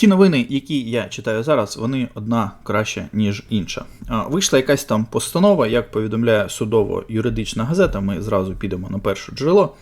Ті новини, які я читаю зараз, вони одна краща, ніж інша. Вийшла якась там постанова, як повідомляє судово-юридична газета. Ми зразу підемо на перше джерело.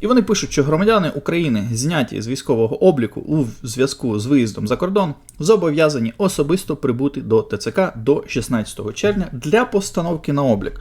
І вони пишуть, що громадяни України, зняті з військового обліку у зв'язку з виїздом за кордон, зобов'язані особисто прибути до ТЦК до 16 червня для постановки на облік.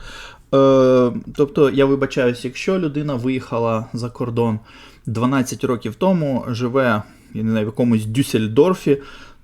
Е, тобто, я вибачаюсь, якщо людина виїхала за кордон 12 років тому, живе я не знаю, в якомусь Дюссельдорфі,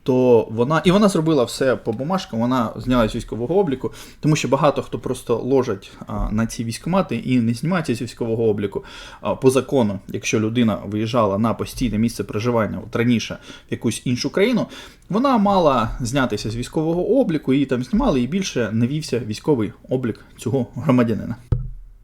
то вона. І вона зробила все по бумажкам, вона зняла з військового обліку, тому що багато хто просто ложать а, на ці військомати і не знімається з військового обліку. А, по закону, якщо людина виїжджала на постійне місце проживання от раніше в якусь іншу країну, вона мала знятися з військового обліку, її там знімали, і більше не вівся військовий облік цього громадянина.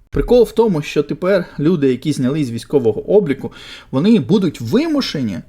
Прикол в тому, що тепер люди, які зняли з військового обліку, вони будуть вимушені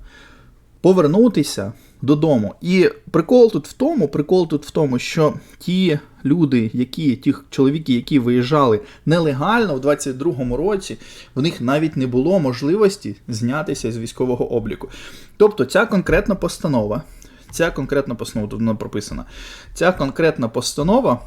повернутися додому. І прикол тут в тому, прикол тут в тому, що ті люди, які, ті чоловіки, які виїжджали нелегально в 22-му році, в них навіть не було можливості знятися з військового обліку. Тобто ця конкретна постанова, ця конкретна постанова, тут вона прописана, ця конкретна постанова,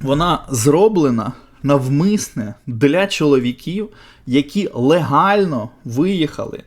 вона зроблена навмисне для чоловіків, які легально виїхали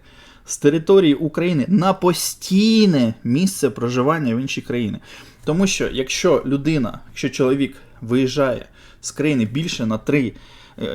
з території України на постійне місце проживання в інші країни. Тому що якщо людина, якщо чоловік виїжджає з країни більше на 3,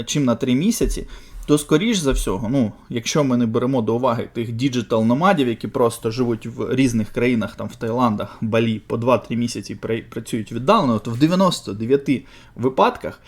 чим на 3 місяці, то скоріш за всього, ну, якщо ми не беремо до уваги тих діджитал номадів, які просто живуть в різних країнах, там в Таїландах, Балі по 2-3 місяці працюють віддалено, то в 99 випадках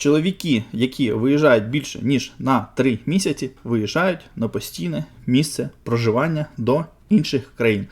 чоловіки, які виїжджають більше ніж на 3 місяці, виїжджають на постійне місце проживання до інших країн.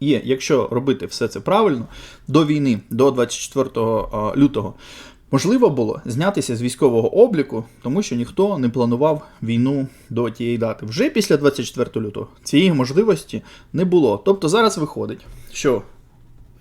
І якщо робити все це правильно, до війни, до 24 лютого, можливо було знятися з військового обліку, тому що ніхто не планував війну до тієї дати. Вже після 24 лютого цієї можливості не було. Тобто зараз виходить, що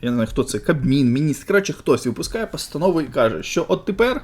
я не знаю, хто це, Кабмін, міністр, коротше, хтось випускає постанову і каже, що от тепер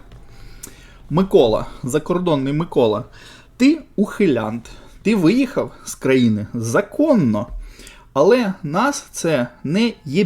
Микола, закордонний Микола, ти ухилянт, ти виїхав з країни законно, але нас це не є.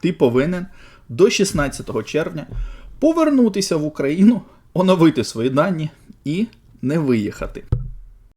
Ти повинен до 16 червня повернутися в Україну, оновити свої дані і не виїхати.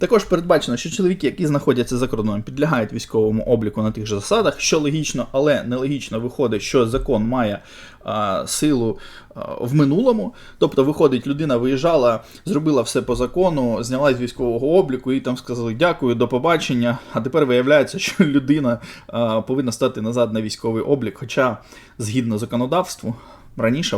Також передбачено, що чоловіки, які знаходяться за кордоном, підлягають військовому обліку на тих же засадах, що логічно, але нелогічно виходить, що закон має а, силу а, в минулому. Тобто, виходить, людина виїжджала, зробила все по закону, зняла з військового обліку і там сказали дякую, до побачення. А тепер виявляється, що людина а, повинна стати назад на військовий облік. Хоча, згідно законодавству, раніше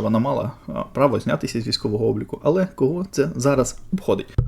вона мала право знятися з військового обліку. Але кого це зараз обходить?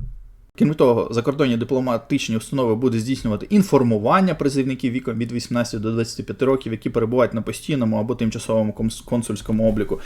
Крім того, закордонні дипломатичні установи будуть здійснювати інформування призивників віком від 18 до 25 років, які перебувають на постійному або тимчасовому консульському обліку.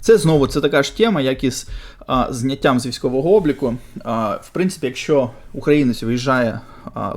Це знову це така ж тема, як із зняттям з військового обліку. В принципі, якщо українець виїжджає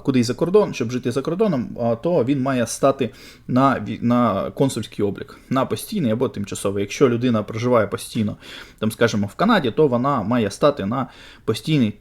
кудись за кордон, щоб жити за кордоном, то він має стати на на консульський облік, на постійний або тимчасовий. Якщо людина проживає постійно, там, скажімо, в Канаді, то вона має стати на постійний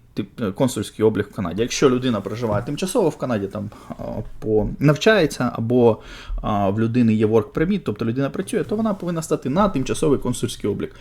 консульський облік в Канаді. Якщо людина проживає тимчасово в Канаді, там по навчається або в людини є work permit, тобто людина працює, то вона повинна стати на тимчасовий консульський облік.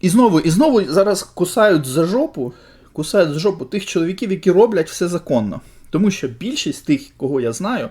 І знову і знову зараз кусають за жопу, кусають за жопу тих чоловіків, які роблять все законно. Тому що більшість тих, кого я знаю,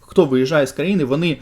хто виїжджає з країни, вони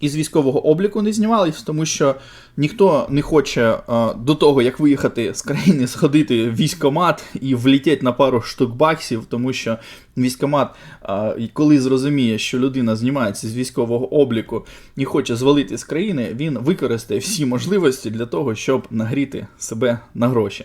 із військового обліку не знімались, тому що ніхто не хоче а, до того, як виїхати з країни, сходити в військомат і влітіти на пару штук баксів, тому що військомат, а, коли зрозуміє, що людина знімається з військового обліку і хоче звалити з країни, він використає всі можливості для того, щоб нагріти себе на гроші.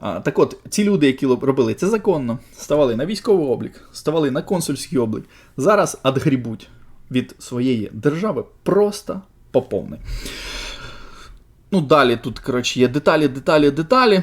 Так от, ці люди, які робили це законно, ставали на військовий облік, ставали на консульський облік, зараз адгрібуть від своєї держави просто по повний. Ну, далі тут, коротше, є деталі, деталі, деталі.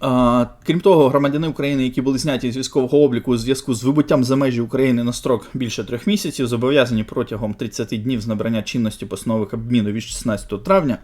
А, Крім того, громадяни України, які були зняті з військового обліку у зв'язку з вибуттям за межі України на строк більше трьох місяців, зобов'язані протягом 30 днів з набрання чинності постанови Кабміну від 16 травня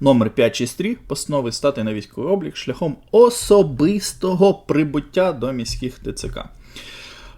номер 563 постанови стати на військовий облік шляхом особистого прибуття до міських ТЦК.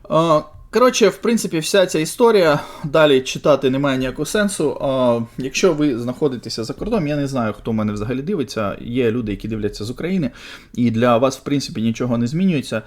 А, Коротше, в принципі, вся ця історія далі читати немає ніякого сенсу. А, якщо ви знаходитеся за кордоном, я не знаю, хто мене взагалі дивиться. Є люди, які дивляться з України, і для вас, в принципі, нічого не змінюється.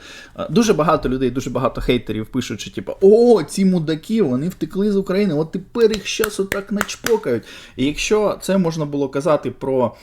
Дуже багато людей, дуже багато хейтерів пишуть, що типу, о, ці мудаки, вони втекли з України, от тепер їх щас отак начпокають. І якщо це можна було казати про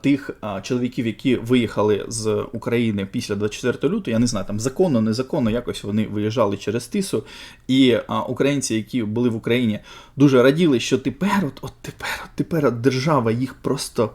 тих чоловіків, які виїхали з України після 24 лютого, я не знаю, там законно, незаконно, якось вони виїжджали через Тису, і українці, які були в Україні, дуже раділи, що тепер, от, от тепер, от тепер держава їх просто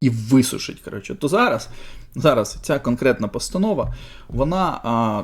і висушить. Коротше, то зараз, зараз ця конкретна постанова, вона а,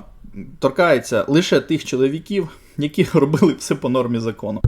торкається лише тих чоловіків, які робили все по нормі закону.